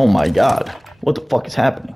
Oh my god. What the fuck is happening?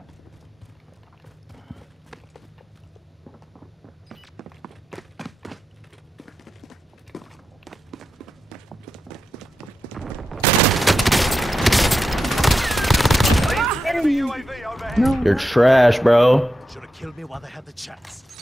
Enemy UAV overhead. You're trash, bro. Should have killed me while they had the chance.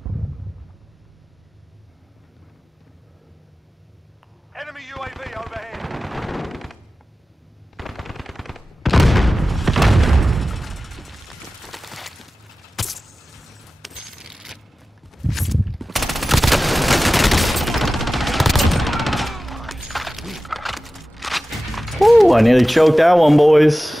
I nearly choked that one, boys.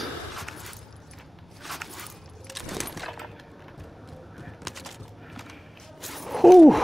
Whew.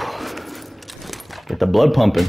Get the blood pumping.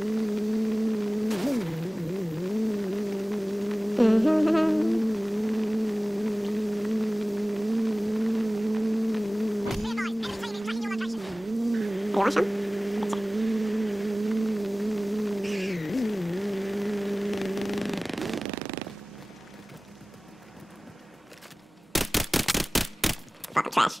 Fucking trash.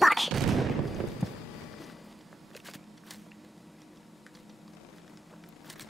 Fuck.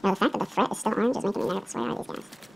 Yeah, the fact that the threat is still orange is making me nervous. Where are these guys?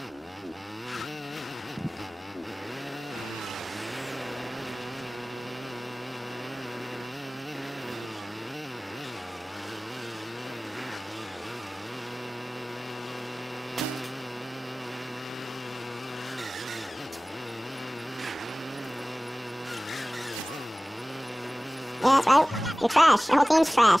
Yeah, that's right. You're trash. Your whole team's trash.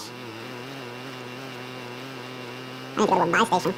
I need to go to a buy station.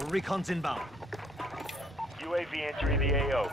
All recon's inbound. UAV entering the AO.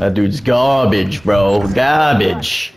UAV AO. That dude's garbage, bro. Garbage.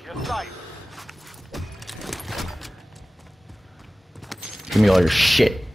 Give me all your shit.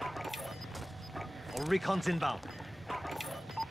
All recon's inbound.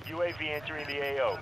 UAV entering the AO.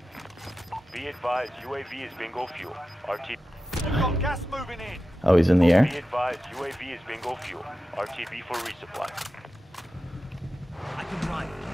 Be advised, UAV is bingo fuel. RT. You've got gas moving in. Oh, he's in the air. Be air. advised, UAV is bingo fuel. RTB for resupply. I can drive.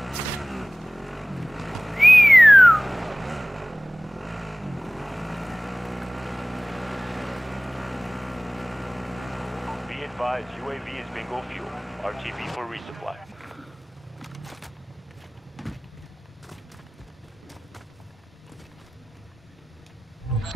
Advised, UAV is bingo fuel. RTB for resupply.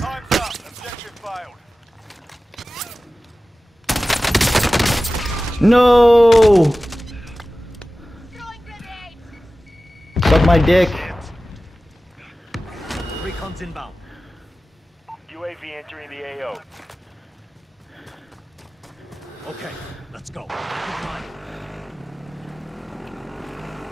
Time's up. Objective failed. No! Suck my dick. Recon's inbound. UAV entering the AO. Okay, let's go. Good mind.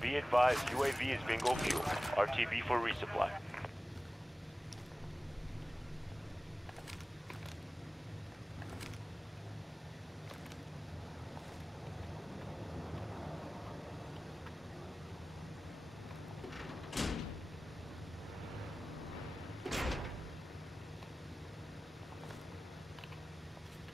Be advised, UAV is bingo fuel. RTB for resupply.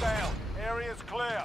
Down. Area's clear.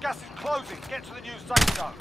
Gas is closing. Get to the new safe zone.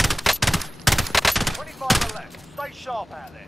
25 are left. Stay sharp out there.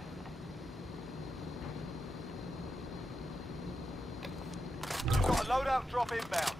You've got a loadout drop inbound.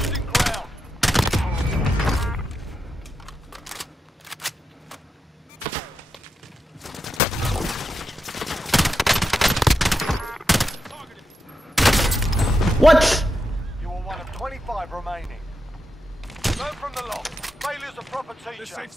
Losing ground. What? You are one of 25 remaining. Learn from the loss. Failure's a proper teacher.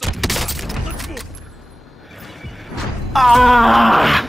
Ah!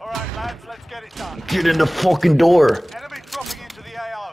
All right, lads, let's get it done. Get in the fucking door. Enemy dropping into the AO.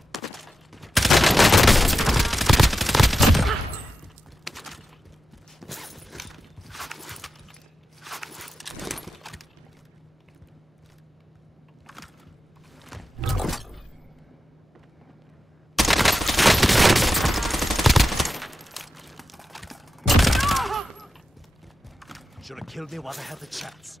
Should have killed me while I had the chance.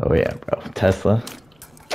Oh yeah, bro. Tesla.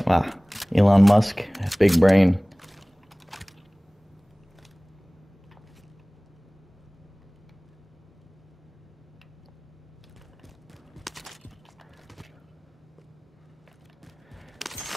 Ah, Elon Musk. Big brain.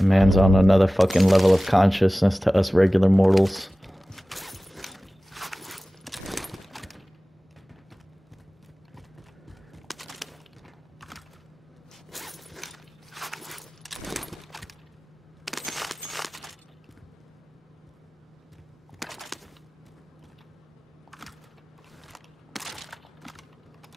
Man's on another fucking level of consciousness to us regular mortals.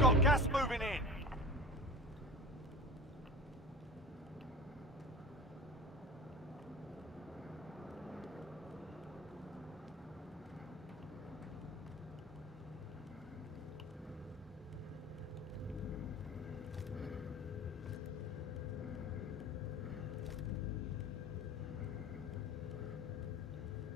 Got gas moving in.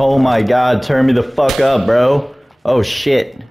Oh my god, turn me the fuck up, bro. Oh shit.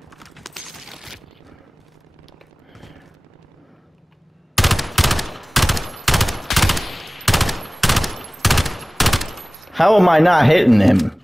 How am I not hitting him?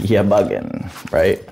Yeah, bugging, right?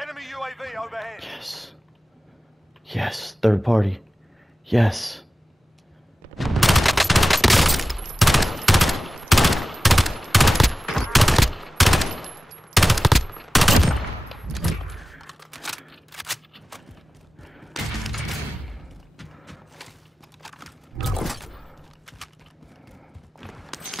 Enemy UAV overhead. Yes. Yes, third party. Yes.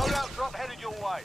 Loadout drop headed your way.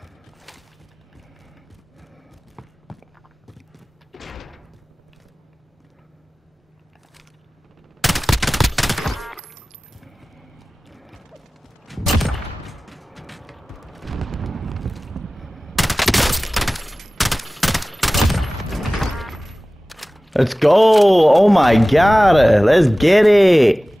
Let's go. Oh my god. Let's get it.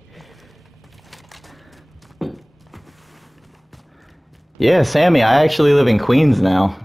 Yeah, Sammy, I actually live in Queens now.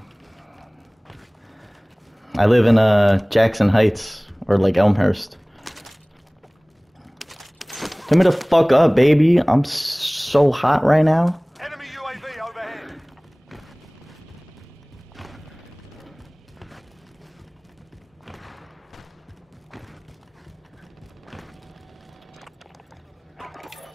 I live in uh Jackson Heights or like Elmhurst. Come me the fuck up, baby. I'm so hot right now.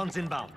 Recon's inbound.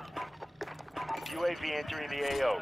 UAV entering the AO.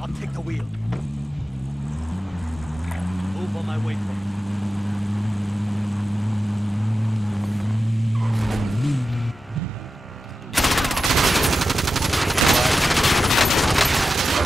I'll take the wheel. Move on my waypoint.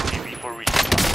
TV for resupply.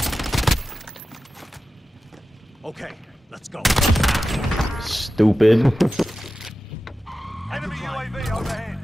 Okay, let's go. Stupid. Enemy UAV overhead.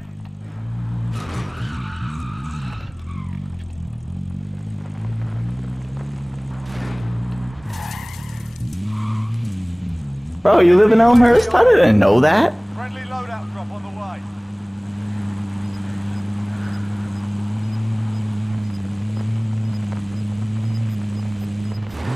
Bro, you live in Elmhurst? I didn't know that.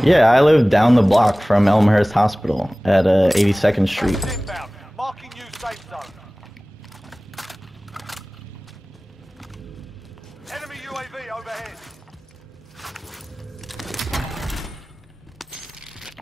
Yeah, I live down the block from Elmhurst Hospital at uh, 82nd Street. Inbound. Marking new safe zone. Enemy UAV overhead.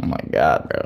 Oh my god, bro.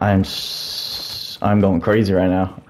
I'm s- I'm going crazy right now.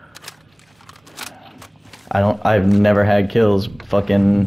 I don't I've never had kills fucking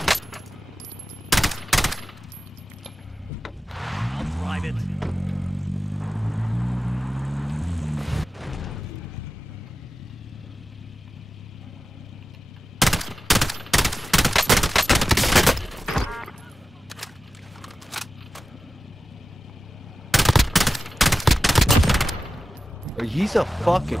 He's a fucking.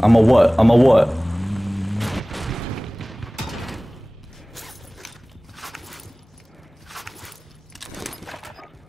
I'm a what? I'm a what?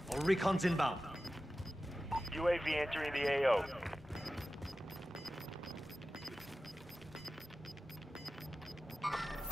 All recon's inbound. UAV entering the AO.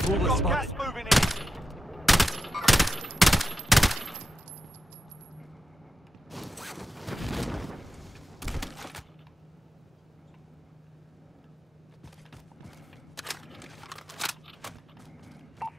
Move Got spotted. gas moving in.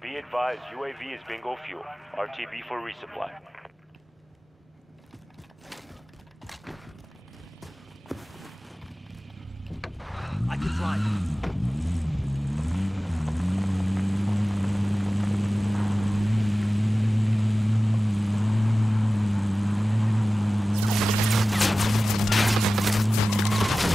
Be advised, UAV is bingo fuel. RTB for resupply. I can fly.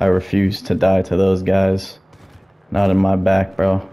I refuse to die to those guys. Not in my back, bro.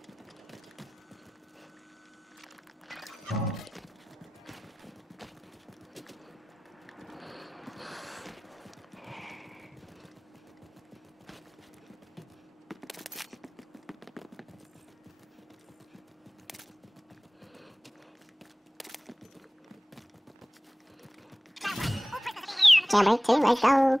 Jailbreak 2, let's go.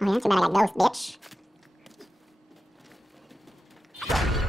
Oh yeah, too bad I got bitch.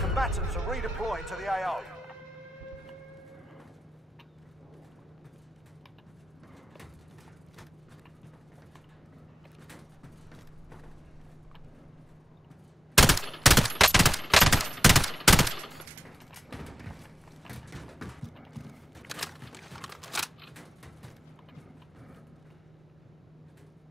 Combatants are redeploying to the AO.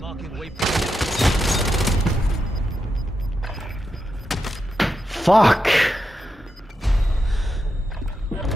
Marking waypoint. Fuck! Listen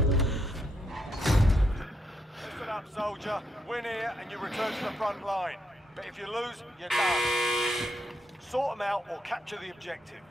up, soldier. Win here and you return to the front line. But if you lose, you're done. Sort them out or capture the objective.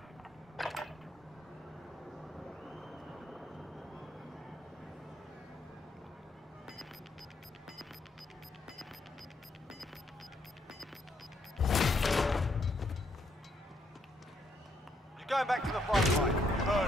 Going back to the front line.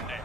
It.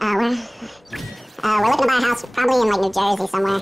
Uh, we're, looking to buy a house probably in like New Jersey somewhere.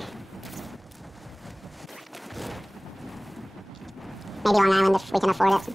Maybe Long Island if we can afford it.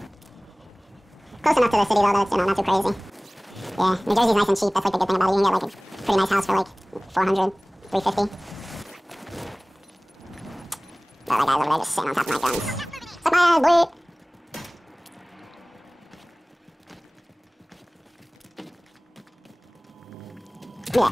Close enough to the city though that it's, you know, not too crazy. Yeah, New Jersey's nice and cheap. That's like the good thing about it. You can get like a pretty nice house for like 400, 350. But guy's over there just sitting on top of my guns. Suck my ass, boy! Yeah.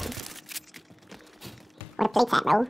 What a play tap, bro.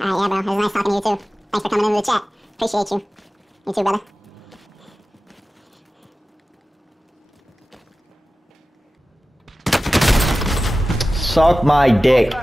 Alright, yeah, bro. It was nice talking to you, too. Thanks for coming into the chat. Appreciate you. You too, brother. Suck my dick.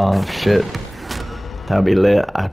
Oh shit. That'd be lit. I